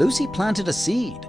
Lucy planted a seed.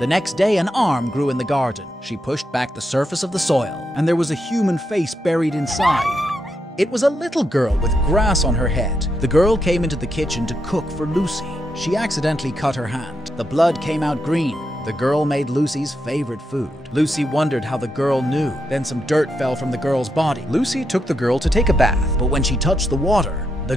The next day, an arm grew in the garden. She pushed back the surface of the soil, and there was a human face buried inside. It was a little girl with grass on her head. The girl came into the kitchen to cook for Lucy. She accidentally cut her hand. The blood came out green. The girl made Lucy's favorite food. Lucy wondered how the girl knew. Then some dirt fell from the girl's body. Lucy took the girl to take a bath, but when she touched the water, the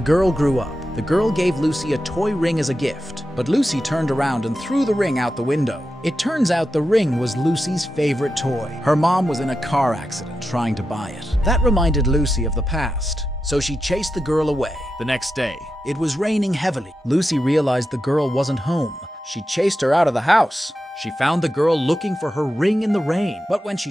girl grew up. The girl gave Lucy a toy ring as a gift, but Lucy turned around and threw the ring out the window. It turns out the ring was Lucy's favorite toy. Her mom was in a car accident trying to buy it. That reminded Lucy of the past, so she chased the girl away. The next day, It was raining heavily. Lucy realized the girl wasn't home. She chased her out of the house. She found the girl looking for her ring in the rain. But when she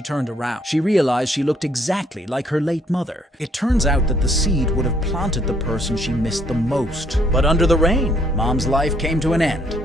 turned around, she realized she looked exactly like her late mother. It turns out that the seed would have planted the person she missed the most. But under the rain, Mom's life came to an end.